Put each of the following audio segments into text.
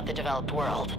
throughout the developed world.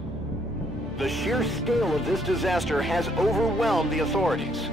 The sheer scale of this disaster has overwhelmed the authorities.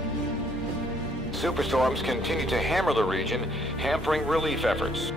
Superstorms continue to hammer the region, hampering relief efforts.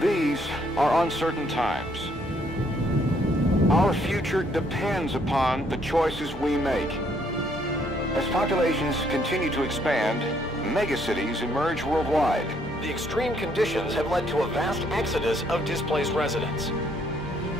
These are uncertain times. Our future depends upon the choices we make. As populations continue to expand, megacities emerge worldwide. The extreme conditions have led to a vast exodus of displaced residents.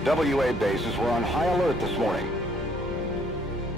WA bases were on high alert this morning.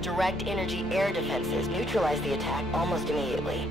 Direct energy air defenses neutralized the attack almost immediately.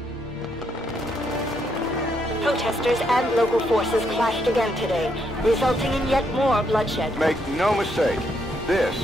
Protesters and local forces clashed again today, resulting in yet more bloodshed. Make no mistake, this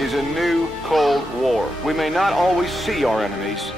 is a new Cold War. We may not always see our enemies,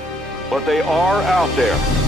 but they are out there.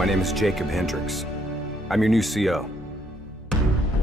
My name is Jacob Hendricks. I'm your new CO.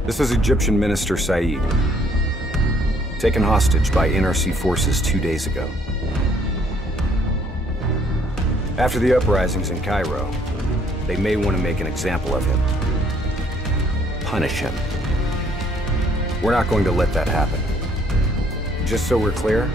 This is Egyptian Minister Said. Taken hostage by NRC forces two days ago. After the uprisings in Cairo, they may want to make an example of him. Punish him. We're not going to let that happen. Just so we're clear,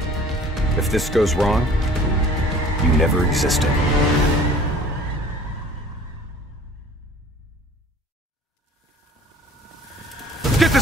if this goes wrong, you never existed.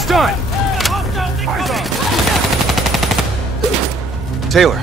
Let's done! Taylor,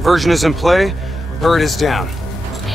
version is in play, bird is down.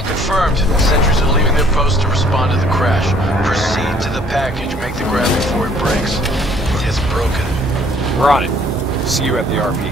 Confirmed. Sentries are leaving their post to respond to the crash. Proceed to the package. Make the grab before it breaks. It's broken. We're on it. See you at the RP.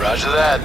Roger that.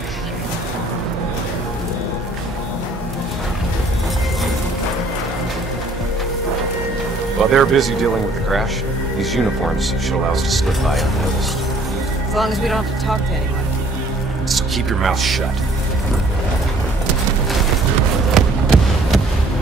While they're busy dealing with the crash, these uniforms should allow us to slip by unnoticed. As long as we don't have to talk to anyone. So keep your mouth shut.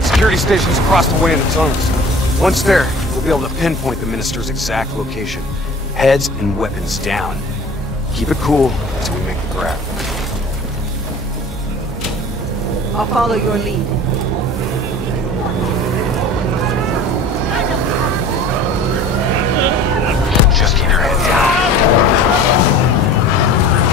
Security stations across the way in the tunnels. Once there, we'll be able to pinpoint the minister's exact location. Heads and weapons down. Keep it cool until we make the grab. I'll follow your lead. Just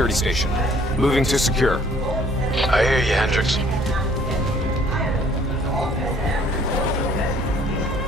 security station. Moving to secure. I hear you, Hendricks.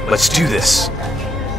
Let's do this.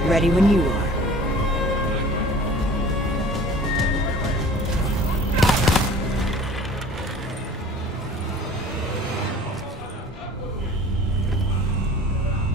Ready when you are.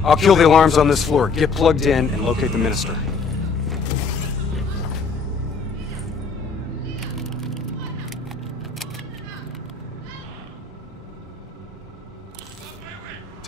I'll kill the alarms on this floor. Get plugged in and locate the minister.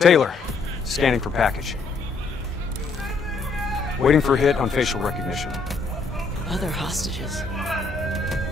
Taylor, scanning for package. Waiting for hit on facial recognition. Other hostages.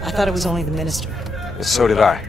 I thought it was only the minister. So did I.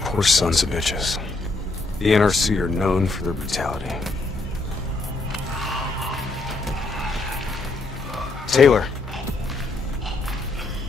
Poor sons of bitches. The NRC are known for their brutality. Taylor.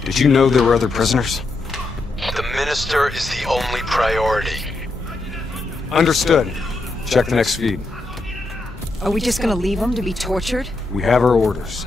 Did you know there were other prisoners? The minister is the only priority. Understood. Check the next feed. Are we just gonna leave them to be tortured? We have our orders.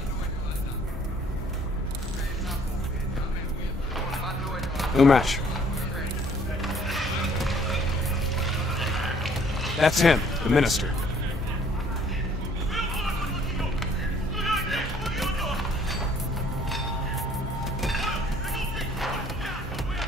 No match. That's him, the minister.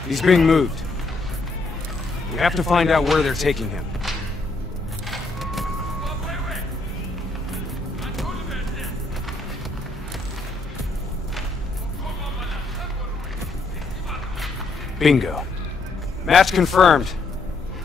He's being moved. We have to find out where they're taking him. Bingo. Match confirmed.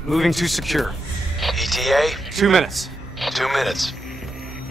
Moving to secure. ETA? Two minutes. Two minutes.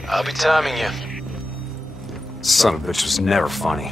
I'll be timing you. Son of a bitch was never funny.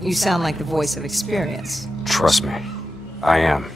You sound like the voice of experience. Trust me. I am.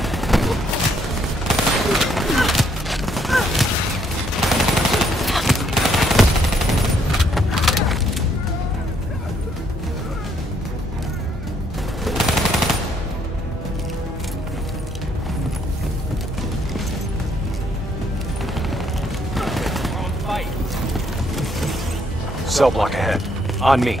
Cell block ahead. On me.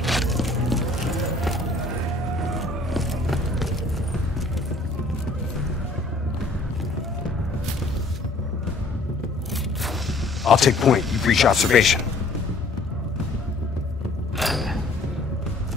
I'll take point. You breach observation.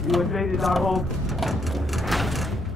You invaded our home.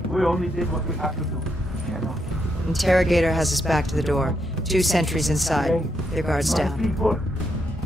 We only did what we had to do. Cannot. Interrogator has his back to the door. Two sentries inside. Their guards down. people,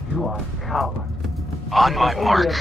you are cowards. On my mark.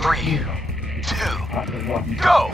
Three, two, After what you go!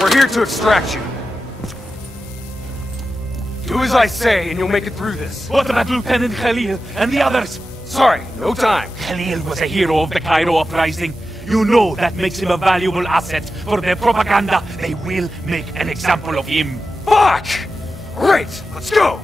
We're here to extract you. Do as I say, and you'll make it through this. What about Lieutenant Khalil and the others? Sorry, no time. Khalil was a hero of the Cairo uprising. You know that makes him a valuable asset for their propaganda. They will make an example of him. Fuck! Great, let's go!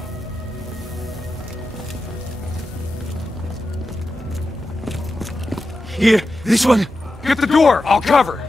Here, this one. Get the door, I'll cover.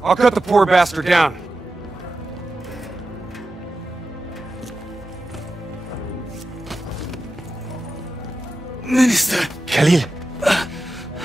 I'll cut the poor bastard down. Minister. Khalil. Uh,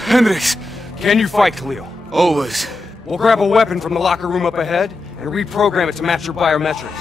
Hendricks, can you fight Khalil? Always. We'll grab a weapon from the locker room up ahead and reprogram it to match your biometrics.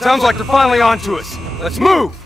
Sounds like they're finally onto us. Let's move!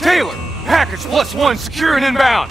Taylor, package plus one, secure and inbound.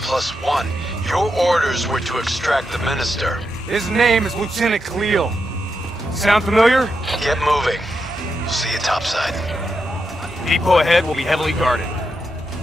Plus one. Your orders were to extract the minister. His name is Lieutenant Khalil. Sound familiar? Get moving. See you topside. Depot ahead will be heavily guarded.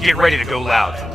Get ready to go loud.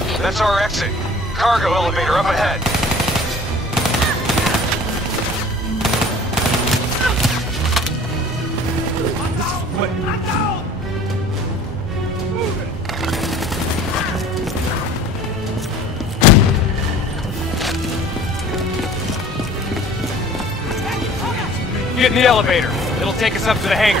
The hangar.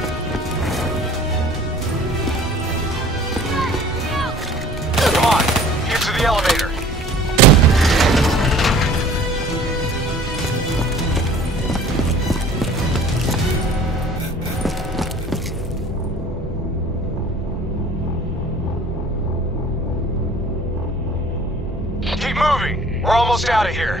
Almost out of here.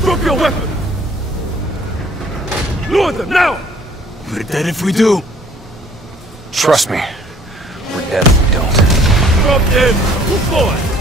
Drop your weapon! Lower them now! We're dead if we do. Trust me. We're dead if we don't. Drop them! Move forward!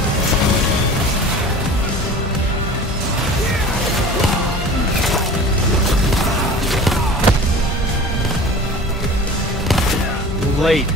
Late.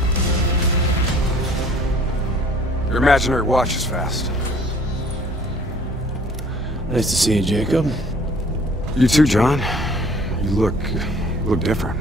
Your imaginary watch is fast. Nice to see you, Jacob. You too, John. You look... look different.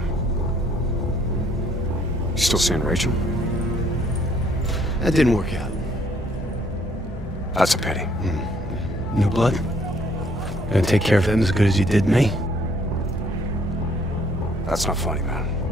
You still seeing Rachel? That didn't work out. That's a pity. Hmm. New blood? Gonna take care of them as good as you did me? That's not funny, man.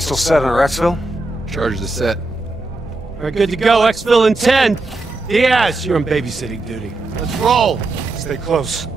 We still set on our exfil? Charges are set. All right, good to go. Exfil in 10. Diaz, you're on babysitting duty. Let's roll. Stay close.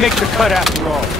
Make the cut after all.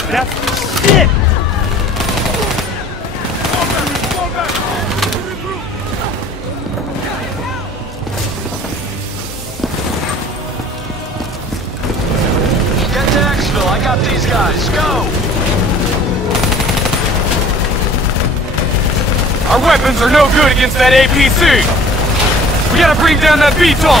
Bring down that VTOL!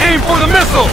Aim for the missiles!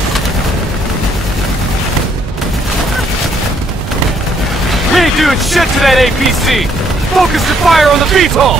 We ain't doing shit to that APC! Focus your fire on the VTOL!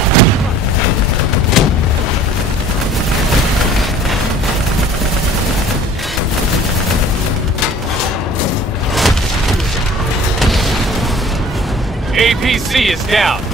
APC is down.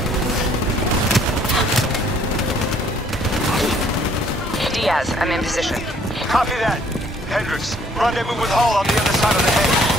I'm in position. Copy that. Hendricks, rendezvous with Hall on the other side of the hangar.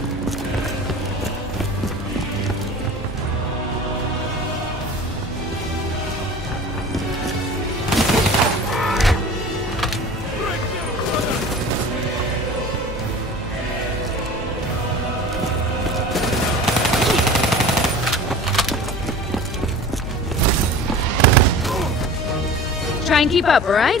And keep up, alright?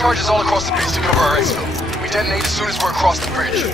Charges all across the base to cover our exfil. We detonate as soon as we're across the bridge.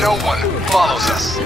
No one follows us.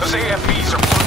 Those AFVs are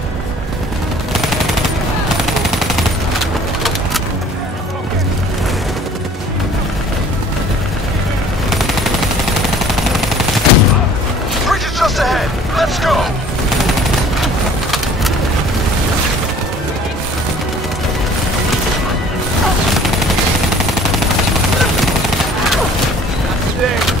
Keep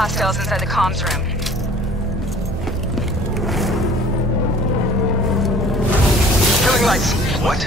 hostiles inside the comms room. Killing lights. What?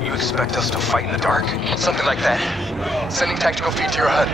You expect us to fight in the dark? Something like that. Sending tactical feed to your HUD.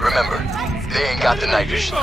Remember, they ain't got the night vision.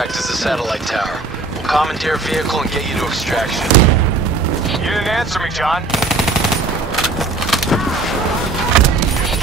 Extract is the satellite tower. We'll commandeer a vehicle and get you to extraction. You didn't answer me, John.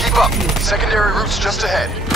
Keep up. Secondary route's just ahead.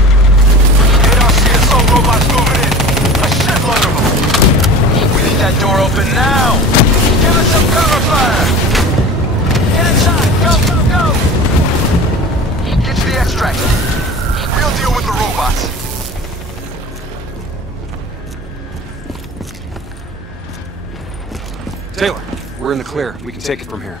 can take it from here.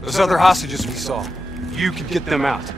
Those other hostages we saw, you can get them out.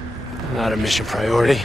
Not a mission priority.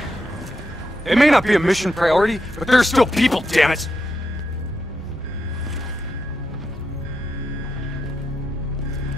It may not be a mission priority, but there are still people, damn it!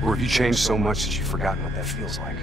Or have you changed so much that you've forgotten what that feels like?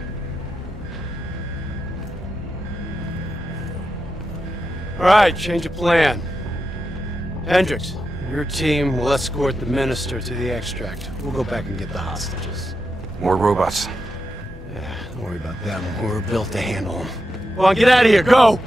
All right, change of plan. Hendricks, your team will escort the minister to the extract. We'll go back and get the hostages. More robots. Yeah, don't worry about them. We're built to handle them. Come well, on, get out of here. Go!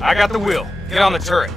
I got the wheel. Get on the turret.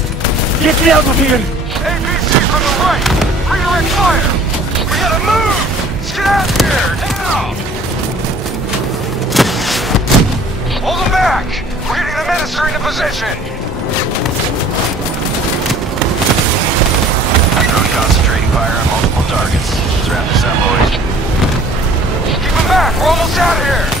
out of here!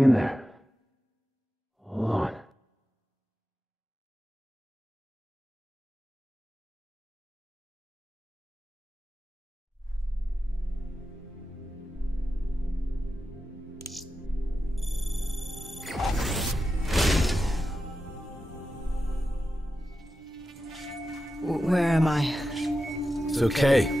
Okay.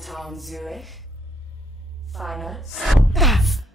Downtown Zurich. Finance.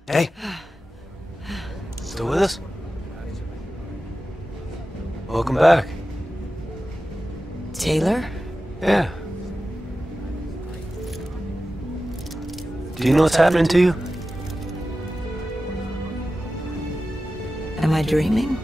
Hey. Still with us? Welcome back. Taylor? Yeah. Do you know what's happening to you? Am I dreaming?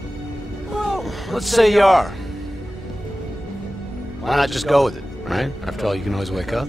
Well, let's say you are. Why not just go with it, right? After all, you can always wake up.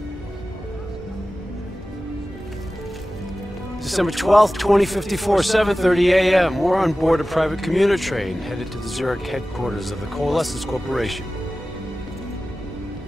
December 12th, 2054, 7.30 a.m. We're on board a private commuter train headed to the Zurich headquarters of the Coalescence Corporation.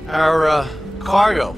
Our uh, cargo,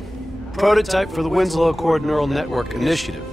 prototype for the Winslow Accord Neural Network Initiative.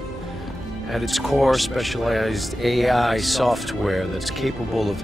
At its core, specialized AI software that's capable of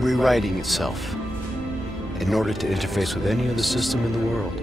rewriting itself in order to interface with any other system in the world.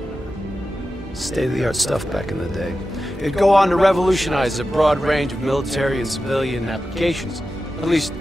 State-of-the-art stuff back in the day. It'd go on to revolutionize a broad range of military and civilian applications. At least,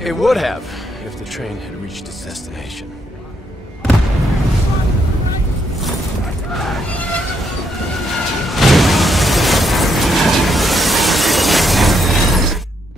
it would have if the train had reached its destination.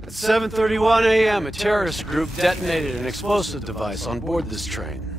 At 7.31 a.m., a terrorist group detonated an explosive device on board this train.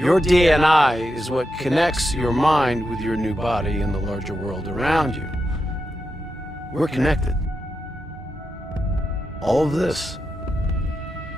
Your DNI is what connects your mind with your new body and the larger world around you. We're connected. All of this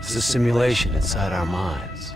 is a simulation inside our minds.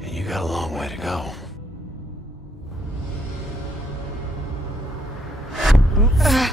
And you got a long way to go. Uh,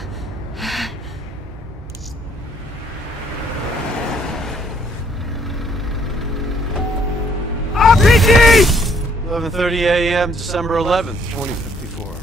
11:30 a.m., December 11th, 2054.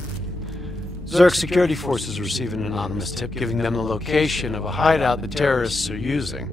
Zurich security forces receive an anonymous tip giving them the location of a hideout the terrorists are using.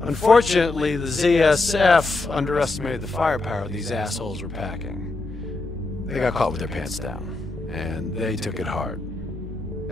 Unfortunately, the ZSF underestimated the firepower these assholes were packing. They got caught with their pants down, and they took it hard.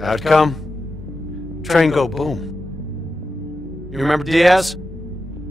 Outcome? Train go boom. You remember Diaz?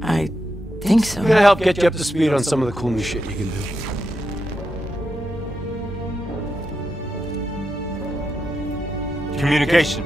I think so. I'm gonna help get you up to speed on some of the cool new shit you can do. Communication.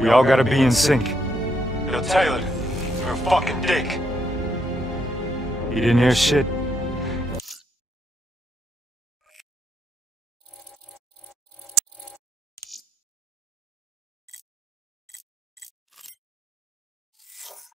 We all gotta be in sync. Yo, Taylor, you're a fucking dick. You didn't hear shit.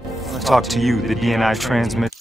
I talk to you, the DNI transmit.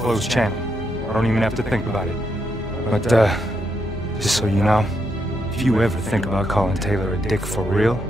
Closed channel. I don't even have to think about it. But, uh, just so you know, if you ever think about calling Taylor a dick for real,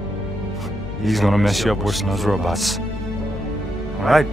he's gonna mess you up worse than those robots. Alright?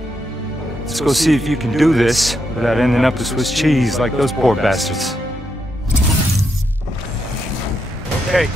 Let's go see if you can do this without ending up with Swiss cheese like those poor bastards. Okay,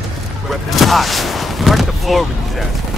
weapons hot. Mark the floor with these assholes.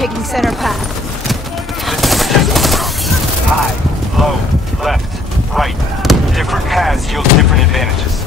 Taking center path. High, low, left, right. Different paths yield different advantages.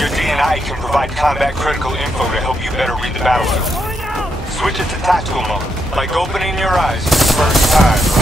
Your DNI can provide combat critical info to help you better read the battlefield. Switch it to tactical mode, like opening your eyes for the first time.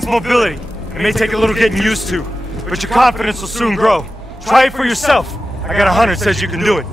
Enhanced mobility. It may take a little getting used to, but your confidence will soon grow. Try it for yourself. I got a hunter says you can do it.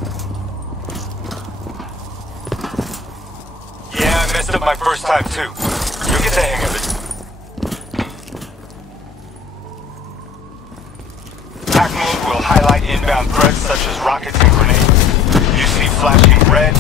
Yeah, I messed up my first time too. You'll get the hang of it. Attack mode will highlight inbound threats such as rockets and grenades. You see flashing red,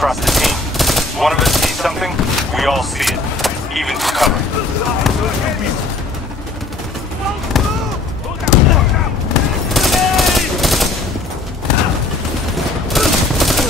across the team. One of us sees something, we all see it. Even for cover.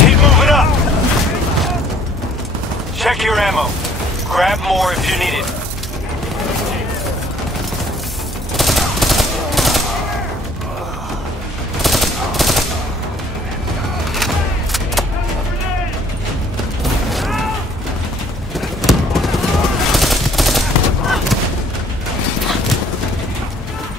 Keep moving up! Check your ammo. Grab more if you need it.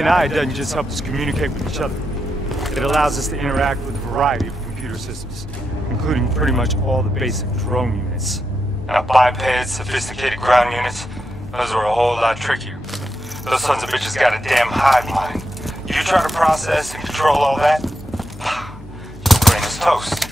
DNI doesn't just help us communicate with each other. It allows us to interact with a variety of computer systems, including pretty much all the basic drone units. Now bipeds, sophisticated ground units, those are a whole lot trickier. Those sons of bitches got a damn hive mind. You try to process and control all that, your brain is toast.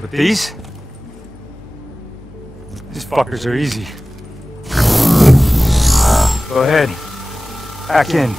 But these? These fuckers are easy. Go ahead. Hack in.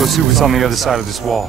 Go see what's on the other side of this wall.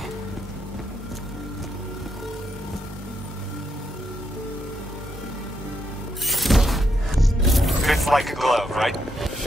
Fits like a glove, right?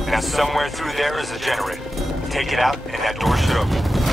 Now somewhere through there is a generator. Take it out and that door should open.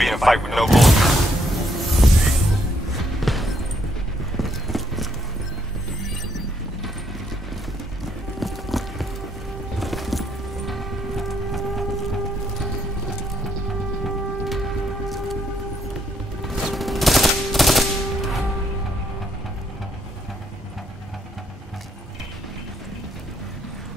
be in fight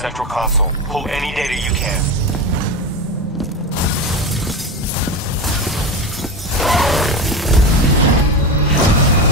central console. Pull any data you can.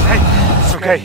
Hey, it's okay.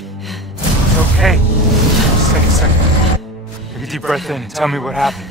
It's okay. Just take a second. Take a deep breath in and tell me what happened.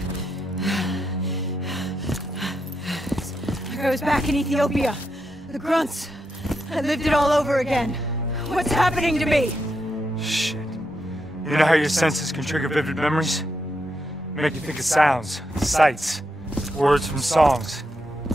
I was back in Ethiopia. The grunts. I lived it all over again. What's happening to me? Shit. You know how your senses can trigger vivid memories? Make you think of sounds, sights, words from songs.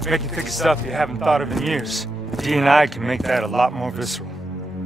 Make you think of stuff you haven't thought of in years. DNI can make that a lot more visceral.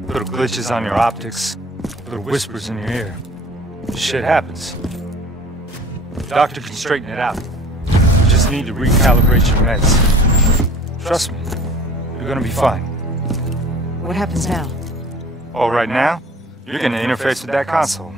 Little glitches on your optics, little whispers in your ear. Shit happens. The doctor can straighten it out. You just need to recalibrate your meds. Trust me, you're gonna be fine. What happens now? Oh, right now, you're gonna interface with that console.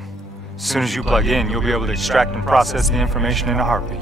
As soon as you plug in, you'll be able to extract and process the information in a heartbeat.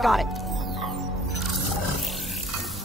Got it.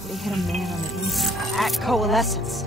They hit a man on the inside at Coalescence.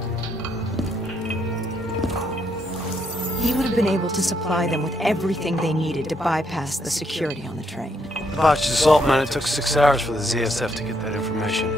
He would have been able to supply them with everything they needed to bypass the security on the train. The botched assault man, it took six hours for the ZSF to get that information.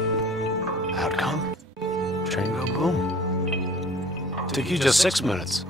Outcome? Train go boom. Took you just six minutes.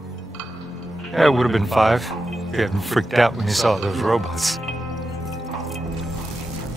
Yeah, it would have been five. if You hadn't freaked out when you saw those robots.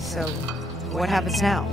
So, what happens now?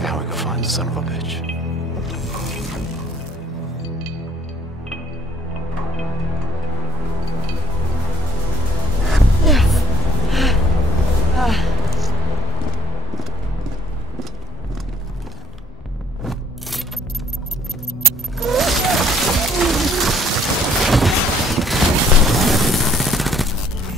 Now we go find the son of a bitch.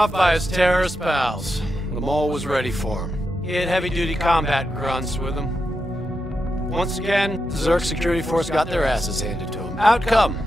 Off by his terrorist pals, the mole was ready for him. He had heavy-duty combat grunts with him. Once again, the Zurich security force got their asses handed to him. Outcome: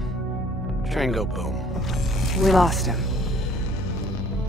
train go boom. We lost him.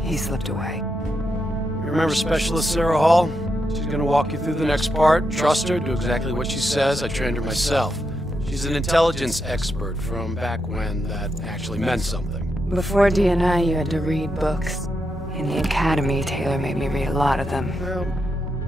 He slipped away. You remember Specialist Sarah Hall? She's gonna walk you through the next part. Trust her, do exactly what she says. I trained her myself. She's an intelligence expert from back when that actually meant something. Before DNI, you had to read books. In the academy, Taylor made me read a lot of them. Well,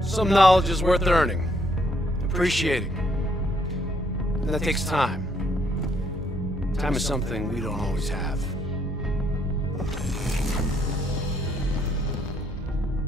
some knowledge is worth earning, appreciating. And that takes time. Time is something we don't always have.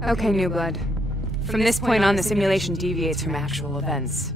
Okay, New Blood. From this point on, the simulation deviates from actual events.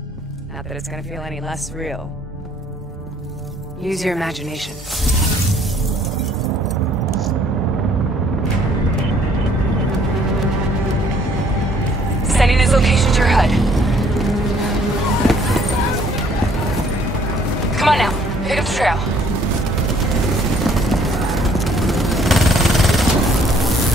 Not that it's gonna feel any less real. Use your imagination.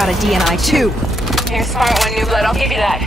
Got a DNI too. You're a smart one, New Blood. I'll give you that.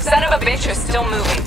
Son of a bitch is still moving.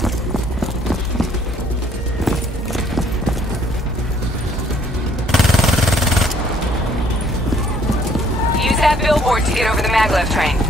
Use that billboard to get over the maglev train.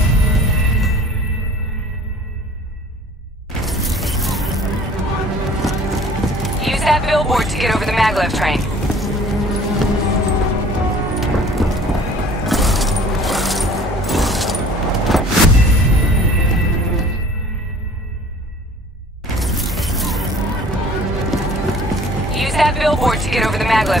To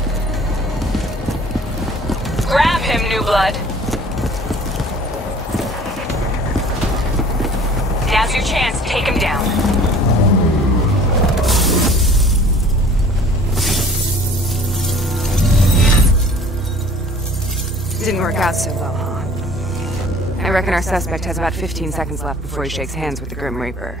suspect has about 15 seconds left before he shakes hands with the Grim Reaper.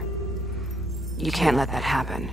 You can't let that happen.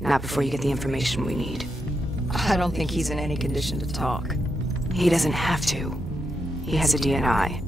Not before you get the information we need. I don't think he's in any condition to talk. He doesn't have to. He has a DNI.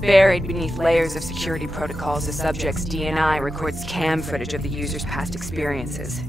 Buried beneath layers of security protocols, the subject's DNI records cam footage of the user's past experiences.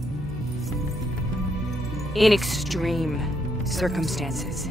In extreme circumstances,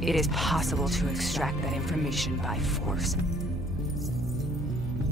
it is possible to extract that information by force.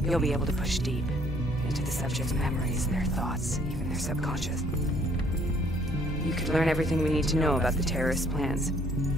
You'll be able to push deep into the subject's memories, and their thoughts, even their subconscious. You could learn everything we need to know about the terrorist plans.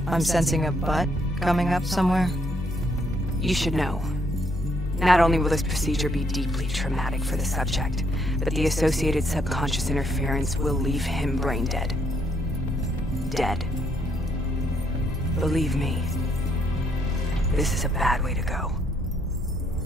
I'm sensing a butt coming up somewhere. You should know. Not only will this procedure be deeply traumatic for the subject, but the associated subconscious interference will leave him brain dead. Dead. Believe me, this is a bad way to go.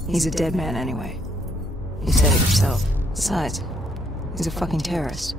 He's a dead man anyway. You said it yourself. Besides, he's a fucking terrorist.